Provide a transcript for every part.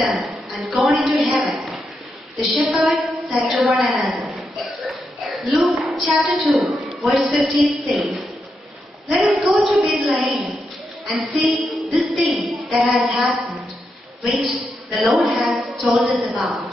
turned and gone into heaven, the shepherd said to one another, Luke chapter 2, verse 15 says, Let us go to Bethlehem and see this thing that has happened, which the Lord has told us about.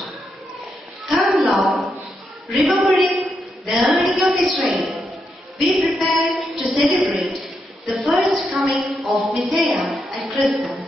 Come, Lord, remembering the earning of Israel, we prepare to celebrate the first coming of Messiah at Christmas.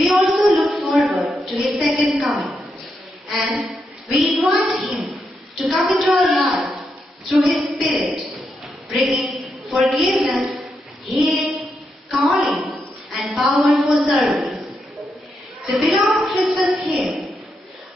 We also look forward to his second coming, and we invite him to come into our lives through his Spirit, bringing forgiveness, healing, calling, and power for service. The beloved Christmas hymn,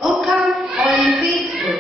O Come All Ye Faithful,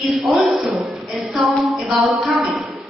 is also a song about coming.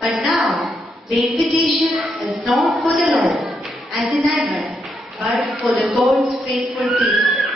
But now, the invitation is not for the Lord as in Advent, but for the God's faithful people.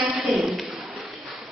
Verse 9 says,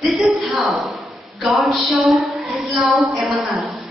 This is how God showed his love among us.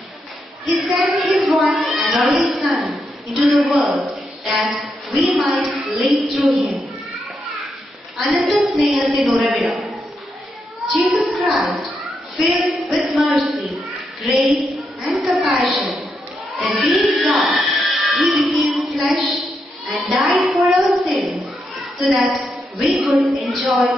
He sent his one and only Son into the world that we might live through him.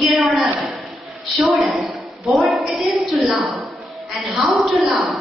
Here on earth, showed us what it is to love and how to love,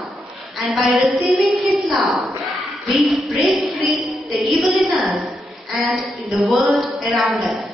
and by receiving his love, we break free the evil in us and in the world around us.